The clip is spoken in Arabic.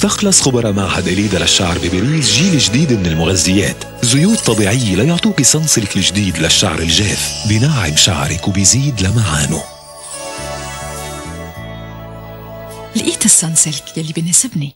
استخلص خبراء معهد إليدا للشعر بباريس جيل جديد من المغذيات. زيوت طبيعية ليعطوك صنصلك الجديد للشعر الجاف. بناعم شعرك وبيزيد لمعانه. لقيت الصنصلك يلي بناسبني